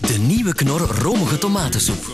De nieuwe Knor romige tomatensoep.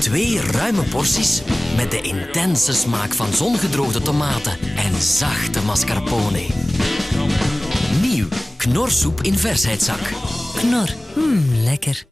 Twee ruime porties met de intense smaak van zongedroogde tomaten en zachte mascarpone. Nieuw Knorsoep in versheidzak. Knor, mmm, lekker.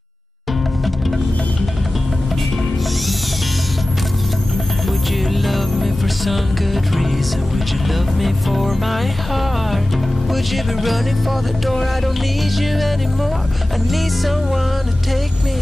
Would you love me for some good reason? Would you love me for my heart? Would you be running for the door? I don't need you anymore. I need someone to take me,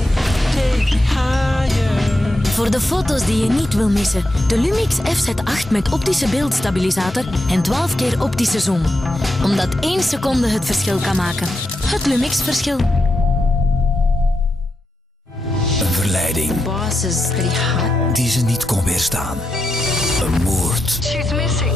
take me higher. Voor de foto's die je niet wil missen. De Lumix FZ8 met optische beeldstabilisator en 12 keer optische zoom. Omdat 1 seconde het verschil kan maken. Het Lumix-verschil. Een verleiding Boss is pretty hot. die ze niet kon weerstaan. Een moord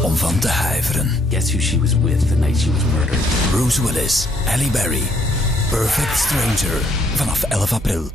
om van te huiveren. Guess who she was with the night she was murdered? Bruce Willis, Halle Berry. Perfect Stranger. Vanaf 11 april.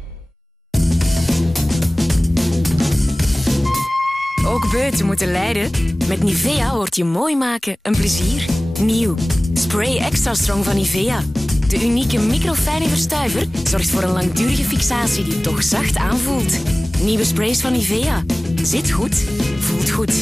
Ook buiten moeten leiden? Met Nivea wordt je mooi maken een plezier. Nieuw. Spray extra strong van Nivea. De unieke microfijne verstuiver zorgt voor een langdurige fixatie die toch zacht aanvoelt. Nieuwe sprays van Nivea. Zit goed. Voelt goed.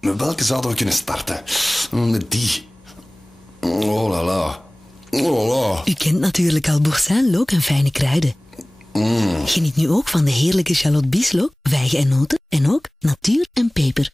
Met welke zouden we kunnen starten? Met die. Oh la la. Oh la la. U kent natuurlijk al boursin, look en fijne kruiden. Geniet nu ook van de heerlijke Charlotte Bieslook, vijgen en noten en ook natuur en peper.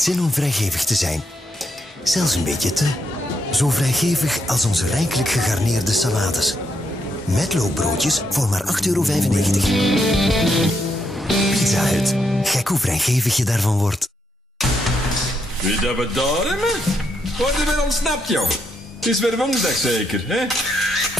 Zin om vrijgevig te zijn. Zelfs een beetje te. Zo vrijgevig als onze rijkelijk gegarneerde salades. Met loopbroodjes voor maar 8,95 euro. Pizza Hut. Gek hoe vrijgevig je daarvan wordt. Wie dat we daar hebben? Worden we ontsnapt, joh? Het is weer woensdag zeker, hè?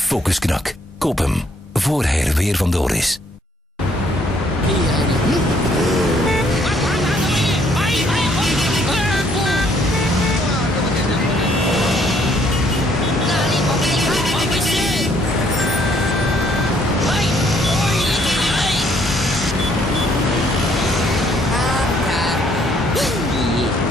Focusknak. Koop hem. Voor hij er weer vandoor is.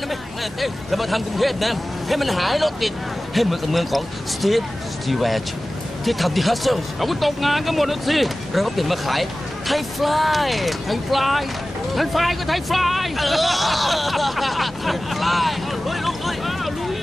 นหาให้ไหมเอ้ยเรามาทำกรุงเทพนะ ให้มันหายรถติด ให้เหมือนกับเมืองของสตีฟสตีแวชที่ทำที่ฮัสเซิลเขาก็ตกงานกันหมดแล้วสิ เราก็เปลี่ยนมาขายไทยฟลายไทยฟลายไทยฟลายก็ไทยฟลายไทยฟลายลุยลุยลุย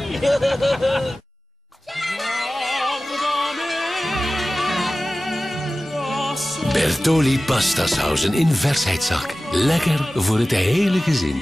Bertoli pastasausen in versheidzak. Lekker voor het hele gezin.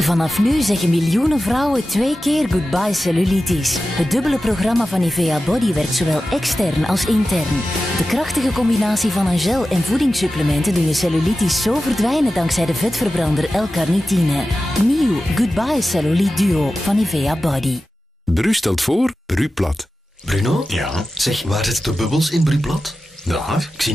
Vanaf nu zeggen miljoenen vrouwen twee keer goodbye cellulitis. Het dubbele programma van Nivea Body werkt zowel extern als intern. De krachtige combinatie van een gel en voedingssupplementen doen je cellulitis zo verdwijnen dankzij de vetverbrander L-carnitine. Nieuw Goodbye Cellulite Duo van Nivea Body. Bru stelt voor Bruplat. Bruno? Ja? Zeg, waar zitten de bubbels in Bruplat? Daar, ik zie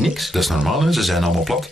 niks. Dat is normaal, hè? ze zijn allemaal plat.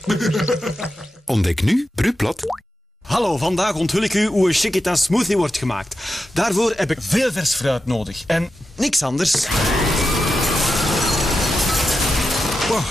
Ontdek nu Bruplat. Hallo, vandaag onthul ik u hoe een Chiquita smoothie wordt gemaakt. Daarvoor heb ik veel vers fruit nodig en niks anders. Wow.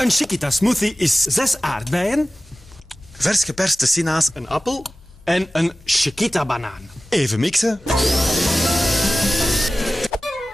Een Chiquita smoothie is zes aardbeien, vers geperste sinaas, een appel en een Chiquita banaan. Even mixen.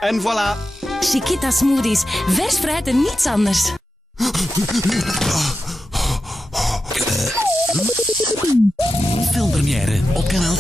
En voilà. Chiquita Smoothies, vers fruit en niets anders.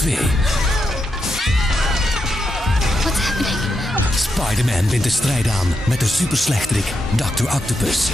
2. Happening? Spider-Man wint de strijd aan met de superslechterik Dr. Octopus.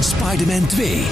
Spider-Man 2.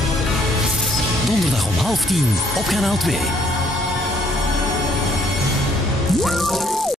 Donderdag om half tien op kanaal 2.